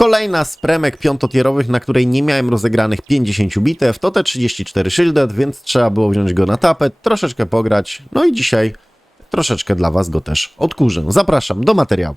Kolejna z premek piątotierowych, na której nie miałem rozegranych 50 bitew, to te 34 Shielded, więc trzeba było wziąć go na tapet, troszeczkę pograć, no i dzisiaj troszeczkę dla Was go też odkurzę. Zapraszam do materiału.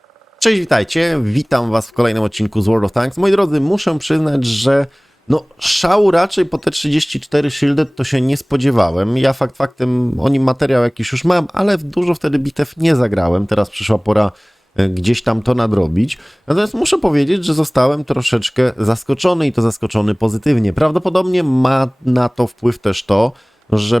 Cześć, witajcie. Witam Was w kolejnym odcinku z World of Tanks. Moi drodzy, muszę przyznać, że no, szału raczej po te 34 Shielded to się nie spodziewałem. Ja fakt faktem o nim materiał jakiś już mam, ale dużo wtedy bitew nie zagrałem. Teraz przyszła pora e, gdzieś tam to nadrobić. Natomiast muszę powiedzieć, że zostałem troszeczkę zaskoczony i to zaskoczony pozytywnie. Prawdopodobnie ma na to wpływ też to, że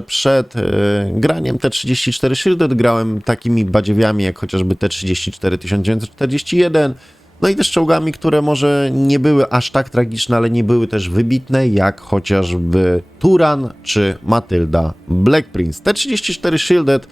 przed e, graniem T34 Shielded grałem takimi badziewiami jak chociażby T34 1941, no i też czołgami, które może nie były aż tak tragiczne, ale nie były też wybitne, jak chociażby Turan czy Matylda Black Prince. T34 Shielded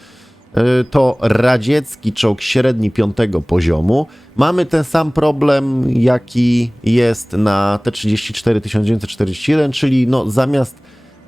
e, to radziecki czołg średni piątego poziomu. Mamy ten sam problem, jaki jest na T34 1941, czyli no zamiast,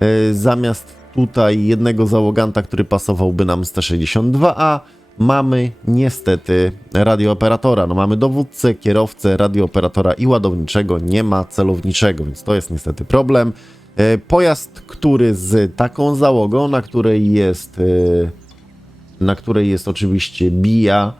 e, zamiast tutaj jednego załoganta, który pasowałby nam z T62A, mamy niestety radiooperatora. No mamy dowódcę, kierowcę, radiooperatora i ładowniczego, nie ma celowniczego, więc to jest niestety problem. E, Pojazd, który z taką załogą, na której jest, e, na której jest oczywiście bija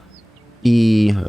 i e,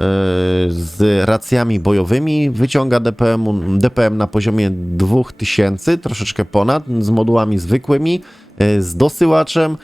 z racjami bojowymi wyciąga DPM, DPM na poziomie 2000, troszeczkę ponad, z modułami zwykłymi, z dosyłaczem.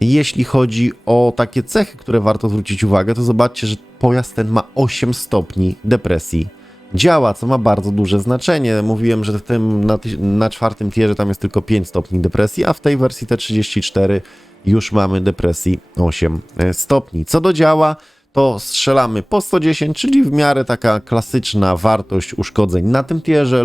Jeśli chodzi o takie cechy, które warto zwrócić uwagę, to zobaczcie, że pojazd ten ma 8 stopni depresji. Działa, co ma bardzo duże znaczenie. Mówiłem, że w tym na, na czwartym tierze tam jest tylko 5 stopni depresji, a w tej wersji T34 już mamy depresji 8 stopni. Co do działa, to strzelamy po 110, czyli w miarę taka klasyczna wartość uszkodzeń na tym tierze.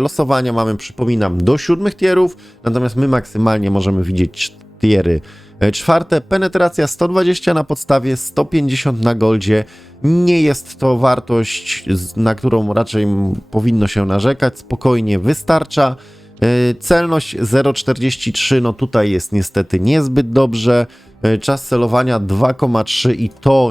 Losowania mamy, przypominam, do siódmych tierów, natomiast my maksymalnie możemy widzieć tiery e, czwarte. Penetracja 120 na podstawie, 150 na goldzie. Nie jest to wartość, na którą raczej powinno się narzekać, spokojnie wystarcza. E, Celność 0,43, no tutaj jest niestety niezbyt dobrze. E, Czas celowania 2,3 i to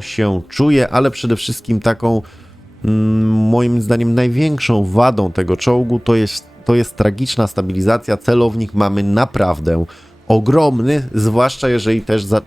się czuje, ale przede wszystkim taką mm, moim zdaniem największą wadą tego czołgu to jest, to jest tragiczna stabilizacja. Celownik mamy naprawdę ogromny, zwłaszcza jeżeli też za, y,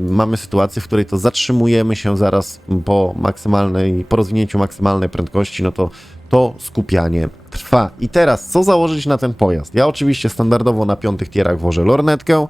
mamy sytuację, w której to zatrzymujemy się zaraz po maksymalnej, po rozwinięciu maksymalnej prędkości, no to to skupianie trwa. I teraz, co założyć na ten pojazd? Ja oczywiście standardowo na piątych tierach włożę lornetkę,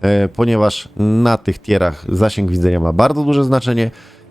e, ponieważ na tych tierach zasięg widzenia ma bardzo duże znaczenie.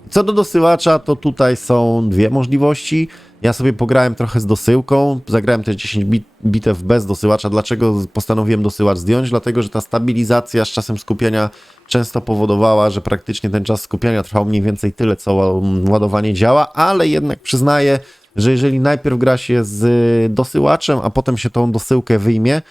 Co do dosyłacza, to tutaj są dwie możliwości. Ja sobie pograłem trochę z dosyłką, zagrałem też 10 bit, bitew bez dosyłacza. Dlaczego postanowiłem dosyłacz zdjąć? Dlatego, że ta stabilizacja z czasem skupienia często powodowała, że praktycznie ten czas skupiania trwał mniej więcej tyle, co ła- ładowanie działa, ale jednak przyznaję, że jeżeli najpierw gra się z dosyłaczem, a potem się tą dosyłkę wyjmie,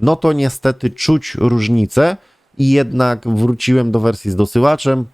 no to niestety czuć różnicę i jednak wróciłem do wersji z dosyłaczem.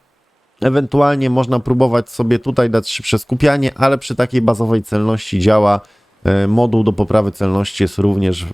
Ewentualnie można próbować sobie tutaj dać szybsze skupianie, ale przy takiej bazowej celności działa. E, Moduł do poprawy celności jest również,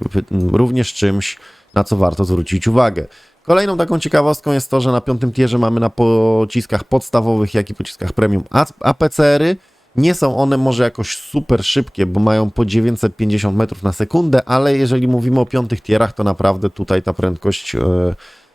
również czymś, na co warto zwrócić uwagę. Kolejną taką ciekawostką jest to, że na piątym tierze mamy na pociskach podstawowych, jak i pociskach premium APCR-y. Nie są one może jakoś super szybkie, bo mają po 950 metrów na sekundę, ale jeżeli mówimy o piątych tierach, to naprawdę tutaj ta prędkość e,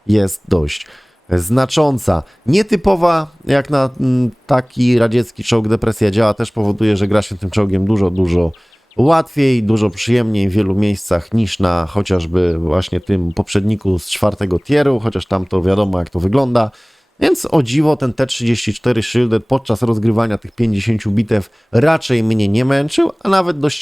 jest dość znacząca. Nietypowa jak na mm, taki radziecki czołg depresja działa, też powoduje, że gra się tym czołgiem dużo, dużo łatwiej, dużo przyjemniej w wielu miejscach niż na chociażby właśnie tym poprzedniku z czwartego tieru, chociaż tam to wiadomo jak to wygląda. Więc o dziwo ten T34 Shielded podczas rozgrywania tych 50 bitew raczej mnie nie męczył, a nawet dość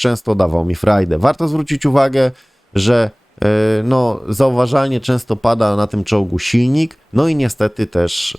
często dawał mi frajdę. Warto zwrócić uwagę, że e, no, zauważalnie często pada na tym czołgu silnik, no i niestety też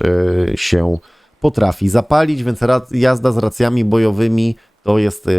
e, się potrafi zapalić, więc jazda z racjami bojowymi to jest e,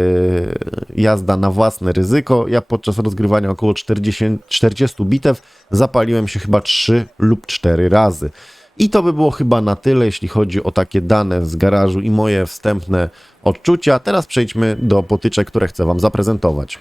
jazda na własne ryzyko. Ja podczas rozgrywania około 40, 40 bitew zapaliłem się chyba 3 lub 4 razy. I to by było chyba na tyle, jeśli chodzi o takie dane z garażu i moje wstępne odczucia. Teraz przejdźmy do potyczek, które chcę Wam zaprezentować.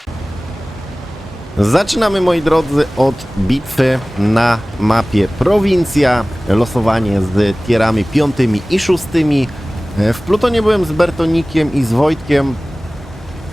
Zaczynamy, moi drodzy, od bitwy na mapie prowincja. Losowanie z tierami piątymi i szóstymi. W Plutonie byłem z Bertonikiem i z Wojtkiem.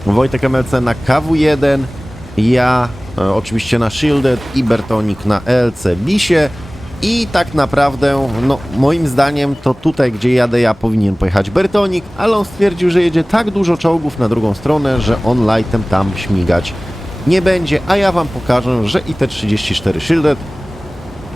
Wojtek MLC na KW1, ja e, oczywiście na Shielded i Bertonik na LC Bisie. I tak naprawdę, no moim zdaniem to tutaj, gdzie jadę ja powinien pojechać Bertonik, ale on stwierdził, że jedzie tak dużo czołgów na drugą stronę, że on lightem tam śmigać nie będzie, a ja wam pokażę, że i te 34 Shielded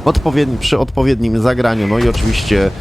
odpowiedni, przy odpowiednim zagraniu, no i oczywiście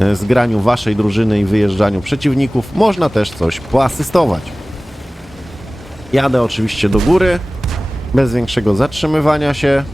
e, zgraniu waszej drużyny i wyjeżdżaniu przeciwników można też coś poasystować. Jadę oczywiście do góry, bez większego zatrzymywania się.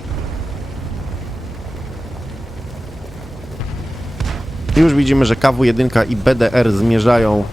Już widzimy, że KW1 i BDR zmierzają e,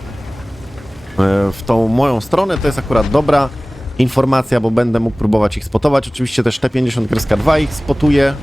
w tą moją stronę. To jest akurat dobra informacja, bo będę mógł próbować ich spotować. Oczywiście też T50 Kreska 2 ich spotuje.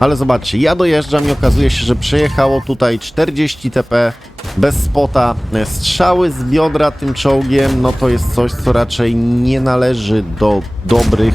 Ale zobaczcie, ja dojeżdżam i okazuje się, że przejechało tutaj 40 TP bez spota. E, Strzały z biodra tym czołgiem, no to jest coś, co raczej nie należy do dobrych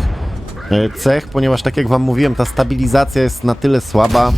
e, cech, ponieważ tak jak wam mówiłem, ta stabilizacja jest na tyle słaba,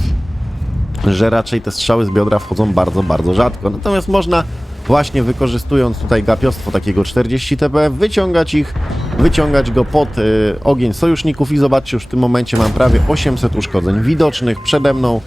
że raczej te strzały z biodra wchodzą bardzo, bardzo rzadko. Natomiast można właśnie wykorzystując tutaj gapiostwo takiego 40 TP, wyciągać ich, wyciągać go pod y, ogień sojuszników i zobaczcie, już w tym momencie mam prawie 800 uszkodzeń widocznych przede mną.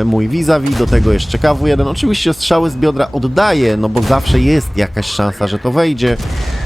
Y, Mój vis-a-vis, do tego jeszcze KW1. Oczywiście strzały z biodra oddaję, no bo zawsze jest jakaś szansa, że to wejdzie.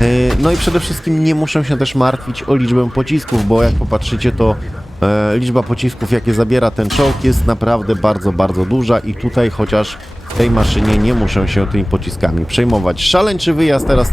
Y, No i przede wszystkim nie muszę się też martwić o liczbę pocisków, bo jak popatrzycie, to e, liczba pocisków, jakie zabiera ten czołg, jest naprawdę bardzo, bardzo duża i tutaj chociaż w tej maszynie nie muszę się tymi pociskami przejmować. Szaleńczy wyjazd teraz e,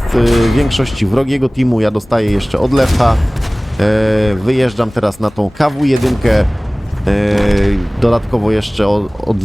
większości wrogiego teamu, ja dostaję jeszcze od. E, wyjeżdżam teraz na tą KW1. E, dodatkowo jeszcze od, od,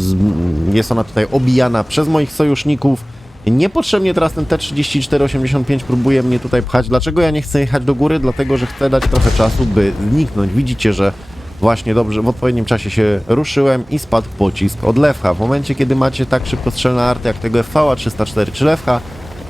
jest ona tutaj obijana przez moich sojuszników. Niepotrzebnie teraz ten T3485 próbuje mnie tutaj pchać. Dlaczego ja nie chcę jechać do góry? Dlatego, że chcę dać trochę czasu, by zniknąć. Widzicie, że właśnie dobrze, w odpowiednim czasie się ruszyłem i spadł pocisk od Lewcha. W momencie, kiedy macie tak szybkostrzelne arty jak tego FV 304 czy Lewcha,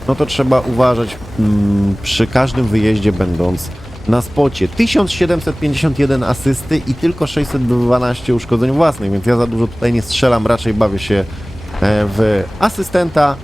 no to trzeba uważać mm, przy każdym wyjeździe będąc na spocie. 1751 asysty i tylko 612 uszkodzeń własnych, więc ja za dużo tutaj nie strzelam, raczej bawię się e, w asystenta,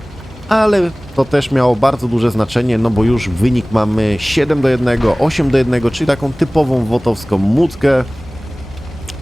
ale to też miało bardzo duże znaczenie, no bo już wynik mamy 7 do 1, 8 do 1, czyli taką typową wotowską muckę.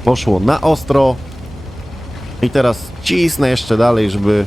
Poszło na ostro. I teraz cisnę jeszcze dalej, żeby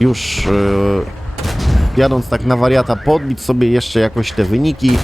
już e, jadąc tak na wariata podbić sobie jeszcze jakoś te wyniki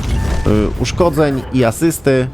uszkodzeń i asysty,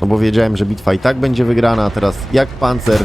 no bo wiedziałem, że bitwa i tak będzie wygrana, teraz jak pancer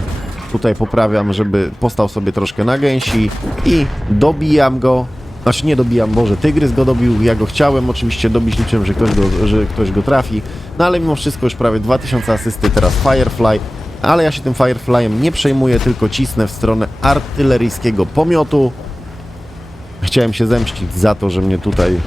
tutaj poprawiam, żeby postał sobie troszkę na gęsi i dobijam go, znaczy nie dobijam, Boże, Tygrys go dobił, ja go chciałem oczywiście dobić, liczyłem, że ktoś go, że ktoś go trafi, no ale mimo wszystko już prawie 2000 asysty, teraz Firefly, ale ja się tym Fireflyem nie przejmuję, tylko cisnę w stronę artyleryjskiego pomiotu, Chciałem się zemścić za to, że mnie tutaj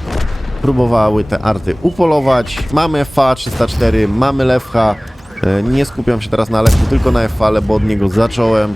próbowały te arty upolować. Mamy FA 304, mamy Lewcha. E, Nie skupiam się teraz na Lewku, tylko na FA, bo od niego zacząłem.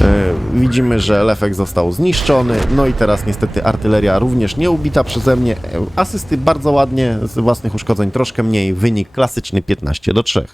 E, Widzimy, że Lefek został zniszczony. No i teraz niestety artyleria również nie ubita przeze mnie. E, Asysty bardzo ładnie, z własnych uszkodzeń troszkę mniej. Wynik klasyczny 15 do 3.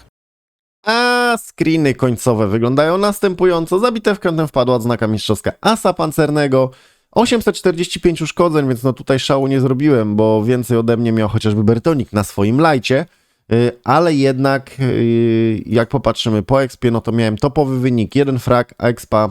A screeny końcowe wyglądają następująco. Za bitewkę tę wpadła odznaka mistrzowska asa pancernego. 845 uszkodzeń, więc no tutaj szału nie zrobiłem, bo więcej ode mnie miał chociażby Bertonik na swoim lajcie. Y, Ale jednak, y, jak popatrzymy po expie, no to miałem topowy wynik, jeden frag, a expa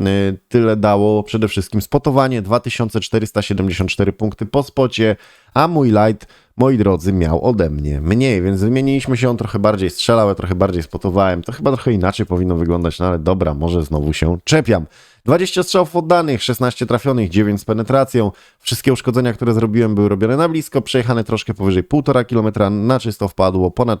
y, tyle dało przede wszystkim spotowanie, 2474 punkty po spocie, a mój light, moi drodzy, miał ode mnie mniej, więc wymieniliśmy się, on trochę bardziej strzelał, ja trochę bardziej spotowałem, to chyba trochę inaczej powinno wyglądać, no ale dobra, może znowu się czepiam. 20 strzałów oddanych, 16 trafionych, 9 z penetracją. Wszystkie uszkodzenia, które zrobiłem, były robione na blisko, przejechane troszkę powyżej 1,5 km, na czysto wpadło ponad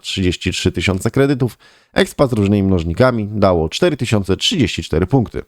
33 tysiące kredytów. Expa z różnymi mnożnikami dało 4034 punkty.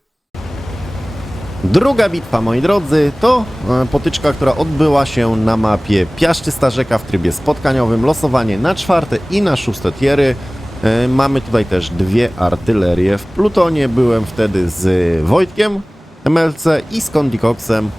Druga bitwa, moi drodzy, to e, potyczka, która odbyła się na mapie Piaszczysta Rzeka w trybie spotkaniowym. Losowanie na czwarte i na szóste tiery. E, Mamy tutaj też dwie artylerie. W Plutonie byłem wtedy z Wojtkiem MLC i z Kondi Coxem.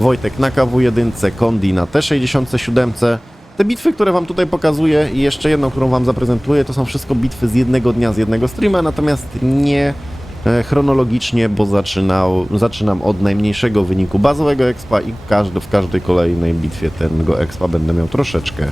Wojtek na KW1, Kondi na T67. Te bitwy, które wam tutaj pokazuję i jeszcze jedną, którą wam zaprezentuję, to są wszystko bitwy z jednego dnia, z jednego streama, natomiast nie e, chronologicznie, bo zaczynał, zaczynam od najmniejszego wyniku bazowego expa i każdy, w każdej kolejnej bitwie tego expa będę miał troszeczkę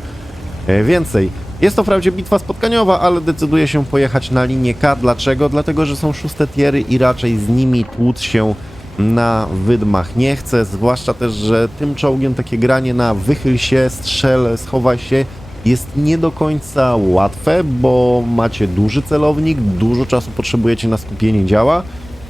e, więcej. Jest to wprawdzie bitwa spotkaniowa, ale decyduję się pojechać na linię K. Dlaczego? Dlatego, że są szóste tiery i raczej z nimi tłuc się na wydmach nie chcę, zwłaszcza też, że tym czołgiem takie granie na wychyl się, strzel, schowaj się jest nie do końca łatwe, bo macie duży celownik, dużo czasu potrzebujecie na skupienie działa,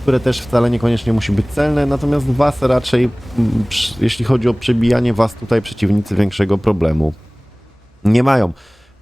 które też wcale niekoniecznie musi być celne, natomiast was raczej, mm, jeśli chodzi o przebijanie was tutaj przeciwnicy większego problemu nie mają.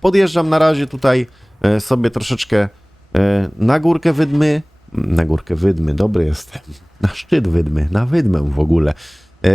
Podjeżdżam na razie tutaj e, sobie troszeczkę e, na górkę wydmy. Na górkę wydmy, dobry jestem. Na szczyt wydmy, na wydmę w ogóle. E,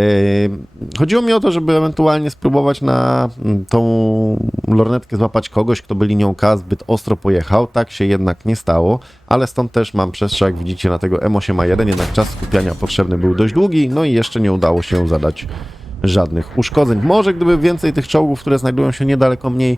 Chodziło mi o to, żeby ewentualnie spróbować na mm, tą lornetkę złapać kogoś, kto by linią K zbyt ostro pojechał. Tak się jednak nie stało, ale stąd też mam przestrzał, jak widzicie, na tego M8A1. Jednak czas skupiania potrzebny był dość długi, no i jeszcze nie udało się zadać żadnych uszkodzeń. Może gdyby więcej tych czołgów, które znajdują się niedaleko mniej,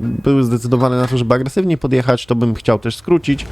były zdecydowane na to, żeby agresywnie podjechać, to bym chciał też skrócić,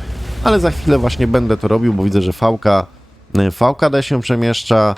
ale za chwilę właśnie będę to robił, bo widzę, że e, VKD się przemieszcza,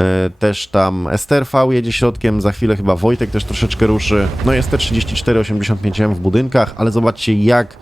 e, też tam STRV jedzie środkiem, za chwilę chyba Wojtek też troszeczkę ruszy. No jest T3485M w budynkach, ale zobaczcie jak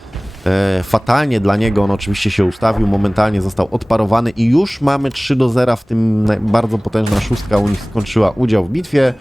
e, fatalnie dla niego on oczywiście się ustawił, momentalnie został odparowany i już mamy 3 do 0, w tym bardzo potężna szóstka u nich skończyła udział w bitwie.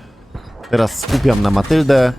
Teraz skupiam na Matyldę.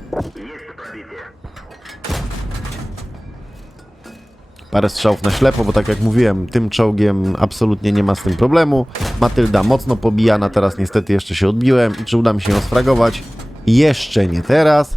Parę strzałów na ślepo, bo tak jak mówiłem, tym czołgiem absolutnie nie ma z tym problemu. Matylda mocno pobijana, teraz niestety jeszcze się odbiłem. I czy uda mi się ją sfragować? Jeszcze nie teraz.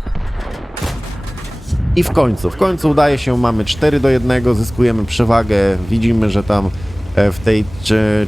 I w końcu, w końcu udaje się, mamy 4 do 1, zyskujemy przewagę. Widzimy, że tam e, w tej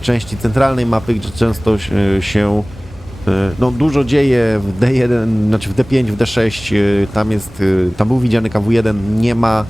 części centralnej mapy, gdzie często e, się e, no, dużo dzieje w D1, znaczy w D5, w D6, e, tam jest, tam był widziany KW1, nie ma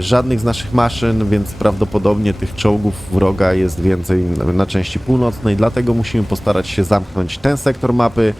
żadnych z naszych maszyn, więc prawdopodobnie tych czołgów wroga jest więcej na, części północnej, dlatego musimy postarać się zamknąć ten sektor mapy.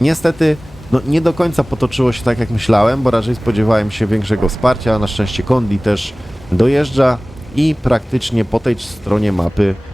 Niestety, no nie do końca potoczyło się tak jak myślałem, bo raczej spodziewałem się większego wsparcia, na szczęście Kondi też dojeżdża i praktycznie po tej stronie mapy e,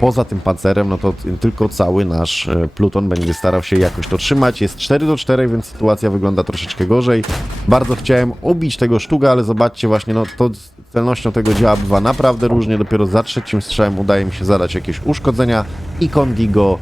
poza tym pancerem, no to tylko cały nasz e, pluton będzie starał się jakoś to trzymać. Jest 4 do 4, więc sytuacja wygląda troszeczkę gorzej. Bardzo chciałem obić tego sztuga, ale zobaczcie właśnie, no to celnością tego działa bywa naprawdę różnie. Dopiero za trzecim strzałem udaje mi się zadać jakieś uszkodzenia i Kondi go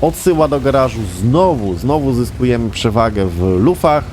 odsyła do garażu. Znowu, znowu zyskujemy przewagę w lufach.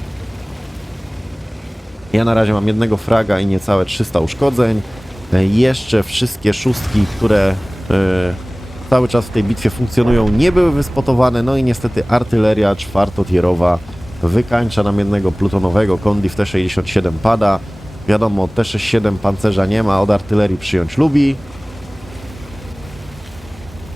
Ja na razie mam jednego fraga i niecałe 300 uszkodzeń. E, Jeszcze wszystkie szóstki, które e, cały czas w tej bitwie funkcjonują, nie były wyspotowane. No i niestety artyleria czwartotierowa wykańcza nam jednego plutonowego. Kondi w T-67 pada. Wiadomo, T-67 pancerza nie ma, od artylerii przyjąć lubi.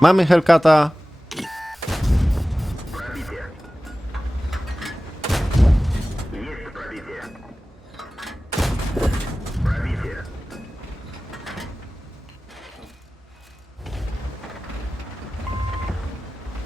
Mamy Hellcata.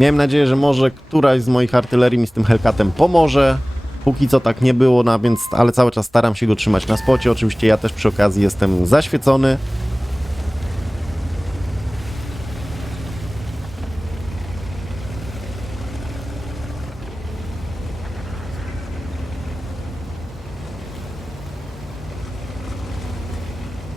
Miałem nadzieję, że może któraś z moich artylerii mi z tym Hellcatem pomoże. Póki co tak nie było, no więc, ale cały czas staram się go trzymać na spocie. Oczywiście ja też przy okazji jestem zaświecony.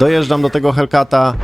Dojeżdżam do tego Hellcata.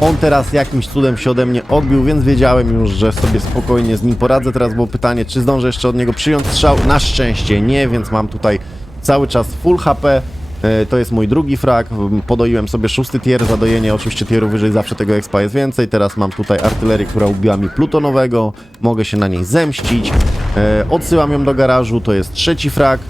On teraz jakimś cudem się ode mnie odbił, więc wiedziałem już, że sobie spokojnie z nim poradzę. Teraz było pytanie, czy zdążę jeszcze od niego przyjąć strzał. Na szczęście nie, więc mam tutaj cały czas full HP. E, To jest mój drugi frag. Podoiłem sobie szósty tier za dojenie. Oczywiście tieru wyżej zawsze tego expa jest więcej. Teraz mam tutaj artylerię, która ubiła mi plutonowego. Mogę się na niej zemścić. E, Odsyłam ją do garażu. To jest trzeci frag.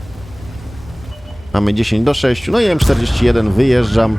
Mamy 10 do 6. No i M41 wyjeżdżam.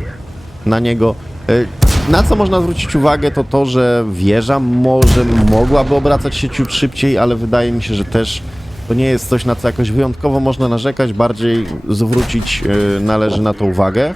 Na niego. Y, Na co można zwrócić uwagę, to to, że wieża może mogłaby obracać się ciut szybciej, ale wydaje mi się, że też to nie jest coś, na co jakoś wyjątkowo można narzekać. Bardziej zwrócić y, należy na to uwagę,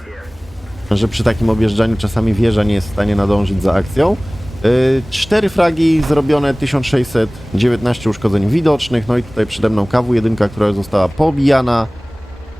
że przy takim objeżdżaniu czasami wieża nie jest w stanie nadążyć za akcją. Y, Cztery fragi zrobione, 1619 uszkodzeń widocznych. No i tutaj przede mną KW1, która została pobijana.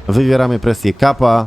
Wywieramy presję kapa.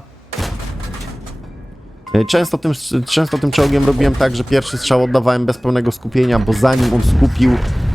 Y, Często tym, często tym czołgiem robiłem tak, że pierwszy strzał oddawałem bez pełnego skupienia, bo zanim on skupił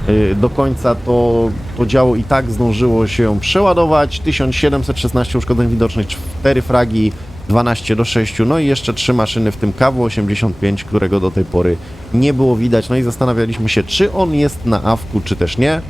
y, do końca, to, to działo i tak zdążyło się przeładować. 1716 uszkodzeń widocznych, 4 fragi, 12 do 6, no i jeszcze 3 maszyny, w tym KW85, którego do tej pory nie było widać. No i zastanawialiśmy się, czy on jest na awku, czy też nie.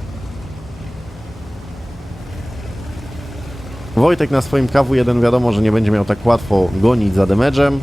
Wojtek na swoim KW1 wiadomo, że nie będzie miał tak łatwo gonić za damage'em.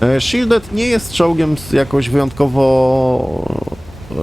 E, Shielded nie jest czołgiem jakoś wyjątkowo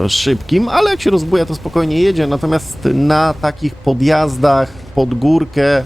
e, szybkim, ale jak się rozbuja, to spokojnie jedzie. Natomiast na takich podjazdach pod górkę, e,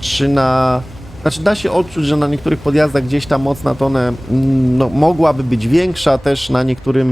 czy na. Znaczy, da się odczuć, że na niektórych podjazdach gdzieś ta moc na tonę mm, no, mogłaby być większa, też na, niektórym,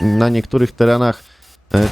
mm, na niektórych terenach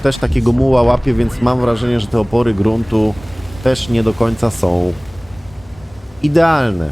też takiego muła łapie, więc mam wrażenie, że te opory gruntu też nie do końca są idealne.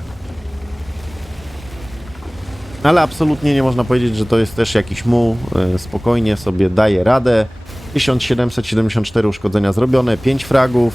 Ale absolutnie nie można powiedzieć, że to jest też jakiś muł. e, Spokojnie sobie daje radę. 1774 uszkodzenia zrobione, 5 fragów,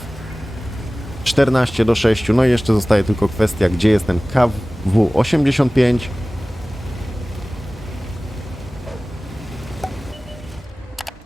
14 do 6. No i jeszcze zostaje tylko kwestia, gdzie jest ten KW85.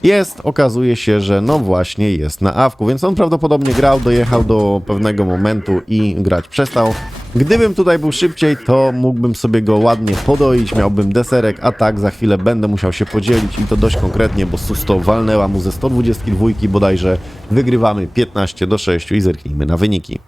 Jest, okazuje się, że no właśnie jest na awku, więc on prawdopodobnie grał, dojechał do pewnego momentu i grać przestał. Gdybym tutaj był szybciej, to mógłbym sobie go ładnie podoić, miałbym deserek, a tak za chwilę będę musiał się podzielić i to dość konkretnie, bo Susto walnęła mu ze 122 bodajże. Wygrywamy 15 do 6 i zerknijmy na wyniki.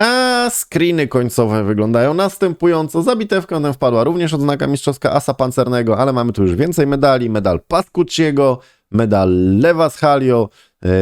A screeny końcowe wyglądają następująco. Za bitewkę nam wpadła również odznaka mistrzowska asa pancernego, ale mamy tu już więcej medali. Medal Pascucciego, medal Lewa z Halio,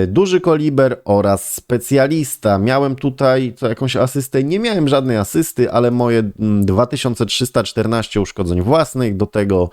duży koliber oraz specjalista. Miałem tutaj co jakąś asystę. Nie miałem żadnej asysty, ale moje mm, 2314 uszkodzeń własnych, do tego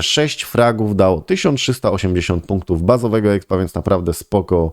6 fragów dało 1380 punktów bazowego expa, więc naprawdę spoko.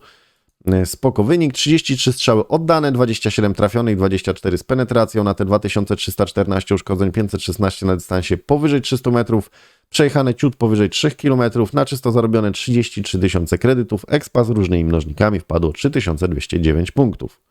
E, Spoko wynik, 33 strzały oddane, 27 trafionych, 24 z penetracją na te 2314 uszkodzeń, 516 na dystansie powyżej 300 metrów, przejechane ciut powyżej 3 km, na czysto zarobione 33 tysiące kredytów, expa z różnymi mnożnikami wpadło 3209 punktów.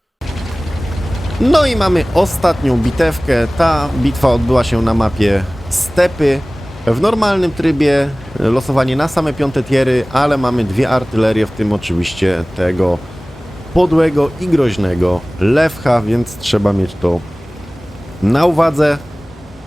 No i mamy ostatnią bitewkę. Ta bitwa odbyła się na mapie Stepy. W normalnym trybie e, losowanie na same piąte tiery, ale mamy dwie artylerie, w tym oczywiście tego podłego i groźnego Lewcha, więc trzeba mieć to na uwadze.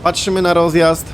Patrzymy na rozjazd.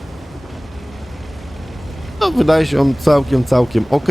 No, wydaje się on całkiem, całkiem ok.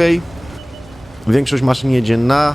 Większość maszyn jedzie na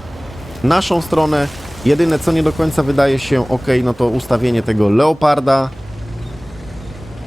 naszą stronę. Jedyne co nie do końca wydaje się ok, no to ustawienie tego Leoparda.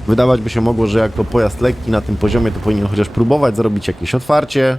Wydawać by się mogło, że jako pojazd lekki na tym poziomie to powinien chociaż próbować zrobić jakieś otwarcie.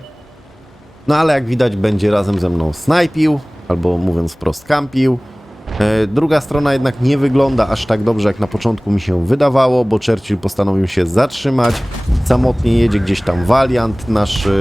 No ale jak widać będzie razem ze mną snajpił, albo mówiąc wprost kampił. E, Druga strona jednak nie wygląda aż tak dobrze jak na początku mi się wydawało, bo Churchill postanowił się zatrzymać. Samotnie jedzie gdzieś tam Valiant, nasz e,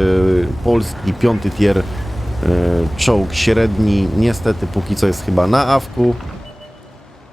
polski piąty tier e, czołg średni. Niestety póki co jest chyba na awku.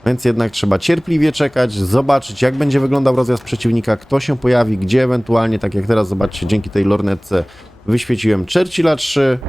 Więc jednak trzeba cierpliwie czekać, zobaczyć jak będzie wyglądał rozjazd przeciwnika, kto się pojawi, gdzie ewentualnie, tak jak teraz zobaczcie, dzięki tej lornetce wyświeciłem Churchilla 3.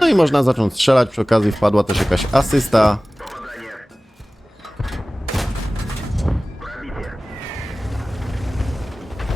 No i można zacząć strzelać, przy okazji wpadła też jakaś asysta.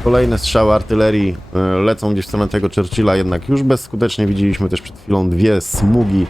Kolejne strzały artylerii e, lecą gdzieś w stronę tego Churchilla, jednak już bezskutecznie widzieliśmy też przed chwilą dwie smugi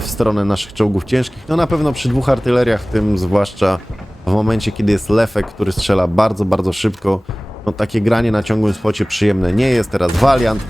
w stronę naszych czołgów ciężkich. No na pewno przy dwóch artyleriach, w tym zwłaszcza w momencie, kiedy jest Lefek, który strzela bardzo, bardzo szybko, no takie granie na ciągłym spocie przyjemne nie jest. Teraz Valiant,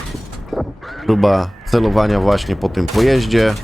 próba celowania właśnie po tym pojeździe.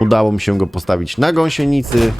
Udało mi się go postawić na gąsienicy.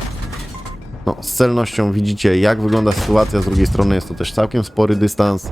No, z celnością widzicie, jak wygląda sytuacja. Z drugiej strony jest to też całkiem spory dystans.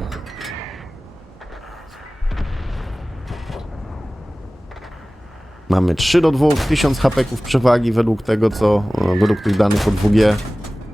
Mamy 3 do 2, 1000 hapeków przewagi według tego, co, e, według tych danych od WG.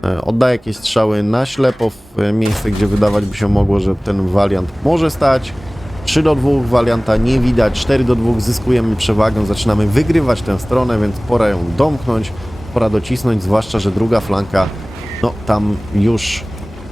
E, Oddaję jakieś strzały na ślepo w e, miejsce, gdzie wydawać by się mogło, że ten wariant może stać. 3 do 2, warianta nie widać, 4 do 2 zyskujemy przewagę, zaczynamy wygrywać tę stronę, więc pora ją domknąć, pora docisnąć, zwłaszcza, że druga flanka, no tam już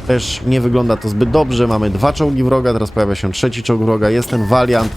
też nie wygląda to zbyt dobrze. Mamy dwa czołgi wroga, teraz pojawia się trzeci czołg wroga. Jest ten waliant.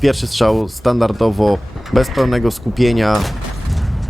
Pierwszy strzał standardowo, bez pełnego skupienia.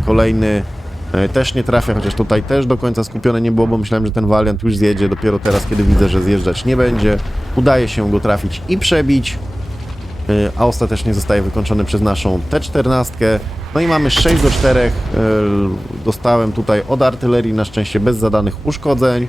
Kolejny e, też nie trafia, chociaż tutaj też do końca skupione nie było, bo myślałem, że ten waliant już zjedzie. Dopiero teraz, kiedy widzę, że zjeżdżać nie będzie, udaje się go trafić i przebić. E, A ostatecznie zostaje wykończony przez naszą T-14. No i mamy 6 do 4. E, Dostałem tutaj od artylerii, na szczęście bez zadanych uszkodzeń.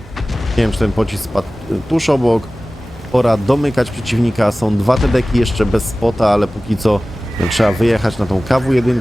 Nie wiem, czy ten pocisk spadł tuż obok. Pora domykać przeciwnika. Są dwa te deki jeszcze bez spota, ale póki co no, trzeba wyjechać na tą KW-1.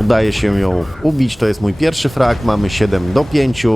Udaje się ją ubić. To jest mój pierwszy frag. Mamy 7 do 5.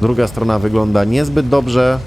Druga strona wygląda niezbyt dobrze.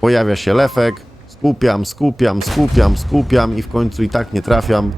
Pojawia się lefek. Skupiam, skupiam, skupiam, skupiam i w końcu i tak nie trafiam.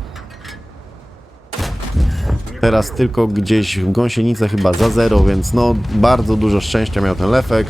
Teraz tylko gdzieś w gąsienicę chyba za zero, więc no bardzo dużo szczęścia miał ten lefek.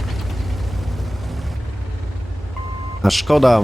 A szkoda,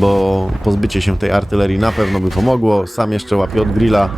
bo pozbycie się tej artylerii na pewno by pomogło. Sam jeszcze łapię od grilla.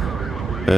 E,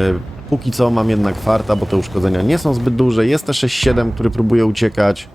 Póki co mam jednak farta, bo te uszkodzenia nie są zbyt duże. Jest też 6-7, który próbuje uciekać.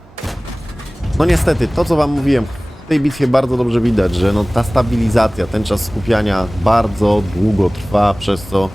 No niestety, to co wam mówiłem, w tej bitwie bardzo dobrze widać, że no ta stabilizacja, ten czas skupiania bardzo długo trwa, przez co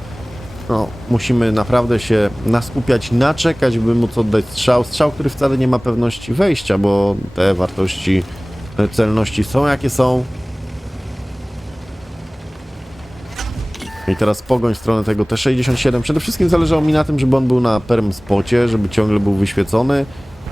no, musimy naprawdę się naskupiać, naczekać, by móc oddać strzał. Strzał, który wcale nie ma pewności wejścia, bo te wartości e, celności są jakie są. I teraz pogoń w stronę tego T67. Przede wszystkim zależało mi na tym, żeby on był na perm spocie, żeby ciągle był wyświecony.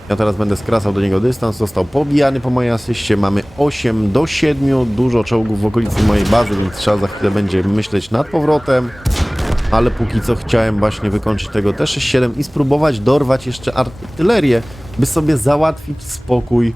Ja teraz będę skracał do niego dystans. Został pobijany po mojej asyście. Mamy 8 do 7. Dużo czołgów w okolicy mojej bazy, więc trzeba za chwilę będzie myśleć nad powrotem. Ale póki co chciałem właśnie wykończyć tego T67 i spróbować dorwać jeszcze artylerię, by sobie załatwić spokój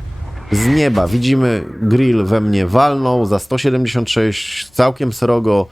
z nieba. Widzimy, grill we mnie walnął za 176, całkiem srogo.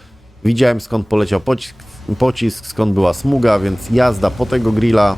Widziałem skąd poleciał pocisk, pocisk, skąd była smuga, więc jazda po tego grilla.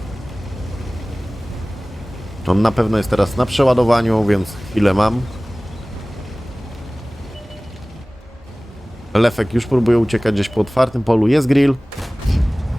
On na pewno jest teraz na przeładowaniu, więc chwilę mam. Lefek już próbuje uciekać gdzieś po otwartym polu. Jest grill.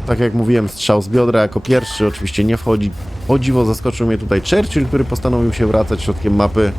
Tak jak mówiłem, strzał z biodra jako pierwszy. Oczywiście nie wchodzi. O dziwo zaskoczył mnie tutaj Churchill, który postanowił się wracać środkiem mapy.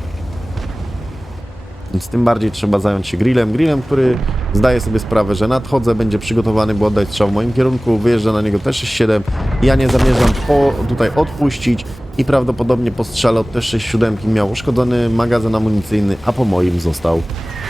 Więc tym bardziej trzeba zająć się grillem. Grillem, który zdaje sobie sprawę, że nadchodzę, będzie przygotowany, by oddać strzał w moim kierunku. Wyjeżdża na niego też 7 Ja nie zamierzam po, tutaj odpuścić i prawdopodobnie po strzale od też 7 miał uszkodzony magazyn amunicyjny, a po moim został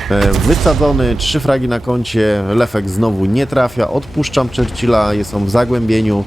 e, wysadzony. Trzy fragi na koncie. Lefek znowu nie trafia. Odpuszczam Churchilla, jest on w zagłębieniu.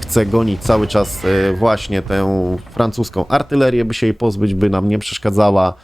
Chcę gonić cały czas e, właśnie tę francuską artylerię, by się jej pozbyć, by nam nie przeszkadzała.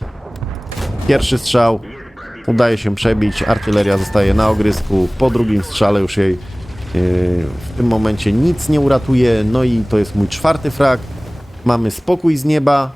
Pierwszy strzał udaje się przebić, artyleria zostaje na ogrysku. Po drugim strzale już jej yy, w tym momencie nic nie uratuje. No i to jest mój czwarty frag. Mamy spokój z nieba.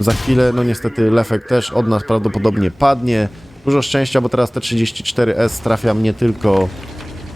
Za chwilę, no niestety, Lefek też od nas prawdopodobnie padnie. Dużo szczęścia, bo teraz te 34S trafia mnie tylko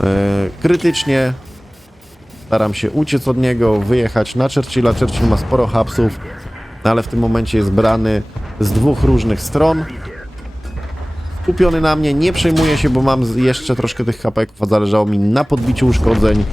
yy, krytycznie. Staram się uciec od niego, wyjechać na Churchilla. Churchill ma sporo hapsów, ale w tym momencie jest brany z dwóch różnych stron. Skupiony na mnie, nie przejmuję się, bo mam jeszcze troszkę tych hapeków, a zależało mi na podbiciu uszkodzeń.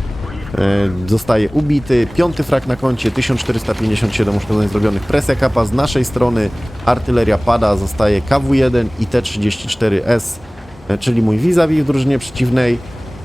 E, Zostaje ubity. Piąty frak na koncie, 1457 uszkodzeń zrobionych. Presja kapa z naszej strony, artyleria pada, zostaje KW1 i T-34S, e, czyli mój vis-a-vis w drużynie przeciwnej.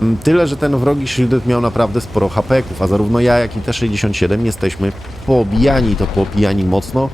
Mm, Tyle, że ten wrogi Shielded miał naprawdę sporo hapeków, a zarówno ja, jak i T-67 jesteśmy poobijani to poobijani mocno,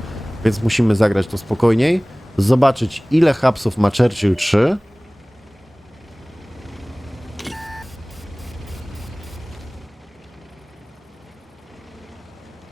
więc musimy zagrać to spokojniej. Zobaczyć, ile hapsów ma Churchill 3.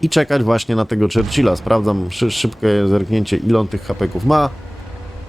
I czekać właśnie na tego Churchilla. Sprawdzam szy szybkie zerknięcie, ile on tych hapeków ma.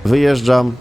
Wyjeżdżam.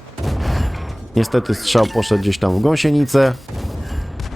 Niestety strzał poszedł gdzieś tam w gąsienicę.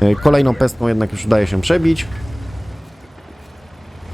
E, Kolejną pestką jednak już udaje się przebić.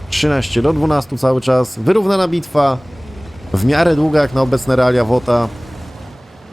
13 do 12 cały czas. Wyrównana bitwa. W miarę długa jak na obecne realia WOTA.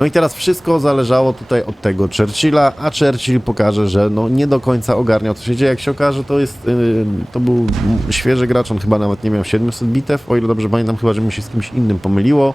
No i teraz wszystko zależało tutaj od tego Churchilla, a Churchill pokaże, że no nie do końca ogarniał co się dzieje. Jak się okaże, to jest, yy, to był świeży gracz, on chyba nawet nie miał 700 bitew, o ile dobrze pamiętam, chyba, że mi się z kimś innym pomyliło.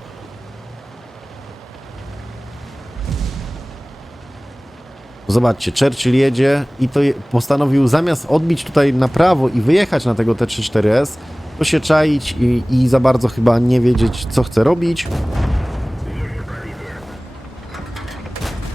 Zobaczcie, Churchill jedzie i to je, postanowił zamiast odbić tutaj na prawo i wyjechać na tego T34S, to się czaić i, i za bardzo chyba nie wiedzieć, co chce robić.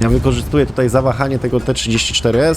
Ja wykorzystuję tutaj zawahanie tego T34S,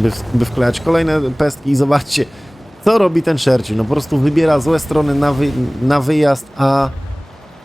by, by wklejać kolejne pestki i zobaczcie, co robi ten Churchill. No po prostu wybiera złe strony na, wy, na wyjazd, a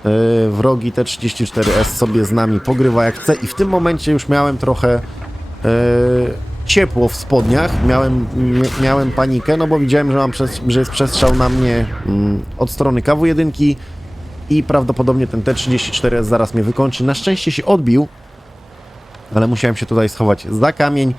yy, wrogi T34S sobie z nami pogrywa jak chce i w tym momencie już miałem trochę yy, ciepło w spodniach, miałem, mia- miałem panikę, no bo widziałem, że, mam przez, że jest przestrzał na mnie mm, od strony KW1 i prawdopodobnie ten T34S zaraz mnie wykończy. Na szczęście się odbił, ale musiałem się tutaj schować za kamień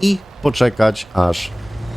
i poczekać, aż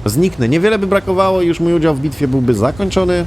zniknę. Niewiele by brakowało i już mój udział w bitwie byłby zakończony.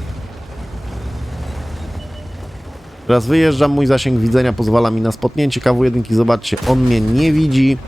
Teraz wyjeżdżam, mój zasięg widzenia pozwala mi na spotnięcie KW1. Zobaczcie, on mnie nie widzi.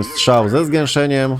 Y, Strzał ze zgęszeniem.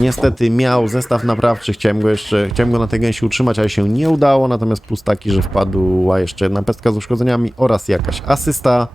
Niestety miał zestaw naprawczy, chciałem go jeszcze, chciałem go na tej gęsi utrzymać, ale się nie udało, natomiast plus taki, że wpadła jeszcze jedna pestka z uszkodzeniami oraz jakaś asysta.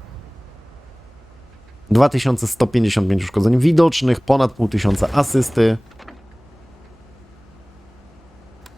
2155 uszkodzeń widocznych, ponad pół tysiąca asysty.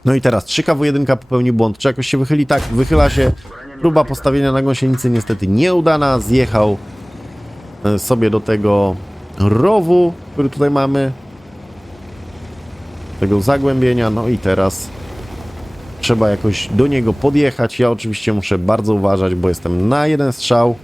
No i teraz 3KW1 popełnił błąd, czy jakoś się wychyli? Tak, wychyla się. Próba postawienia na gąsienicy niestety nieudana, zjechał e, sobie do tego rowu, który tutaj mamy tego zagłębienia, no i teraz trzeba jakoś do niego podjechać. Ja oczywiście muszę bardzo uważać, bo jestem na jeden strzał.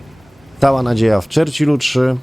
Cała nadzieja w Churchillu 3.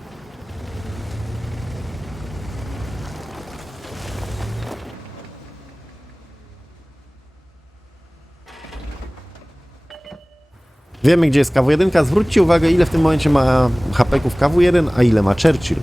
Wiemy, gdzie jest KW1. Zwróćcie uwagę, ile w tym momencie ma HP-ków KW1, a ile ma Churchill.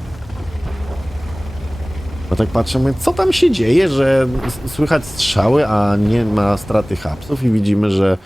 Bo tak patrzę, mówię, co tam się dzieje, że słychać strzały, a nie ma straty hapsów i widzimy, że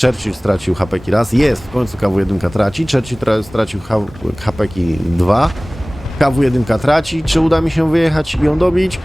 Churchill, stracił hapeki raz, jest, w końcu KW1 traci, Churchill tra- stracił ha- hapeki dwa, KW1 traci, czy uda mi się wyjechać i ją dobić?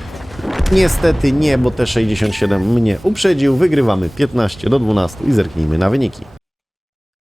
Niestety nie, bo T67 mnie uprzedził, wygrywamy 15 do 12 i zerknijmy na wyniki.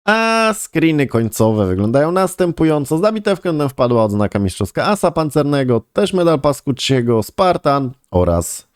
A screeny końcowe wyglądają następująco. Za bitewkę wpadła odznaka mistrzowska Asa Pancernego, też medal Paskucciego, Spartan oraz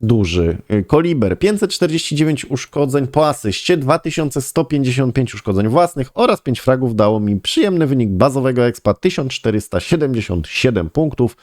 duży y, koliber. 549 uszkodzeń po asyście, 2155 uszkodzeń własnych oraz 5 fragów dało mi przyjemny wynik bazowego expa 1477 punktów.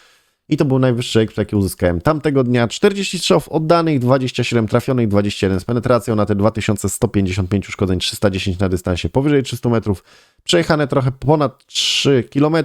I to był najwyższy exp, jaki uzyskałem tamtego dnia. 40 strzałów oddanych, 27 trafionych, 21 z penetracją na te 2155 uszkodzeń, 310 na dystansie powyżej 300 metrów. Przejechane trochę ponad 3 km,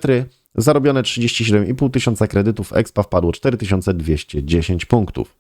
zarobione 37,5 tysiąca kredytów, expa wpadło 4210 punktów.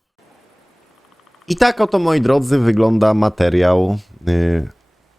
I tak oto, moi drodzy, wygląda materiał yy,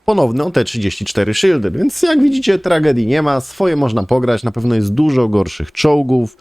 ponowny o te 34 Shielded, więc jak widzicie, tragedii nie ma, swoje można pograć, na pewno jest dużo gorszych czołgów.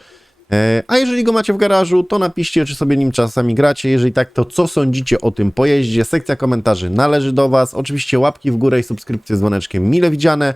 E, A jeżeli go macie w garażu, to napiszcie, czy sobie nim czasami gracie. Jeżeli tak, to co sądzicie o tym pojeździe? Sekcja komentarzy należy do Was. Oczywiście łapki w górę i subskrypcje z dzwoneczkiem mile widziane.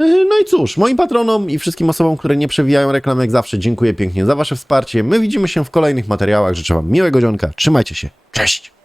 E, No i cóż, moim patronom i wszystkim osobom, które nie przewijają reklam jak zawsze, dziękuję pięknie za Wasze wsparcie. My widzimy się w kolejnych materiałach. Życzę Wam miłego dzionka. Trzymajcie się. Cześć!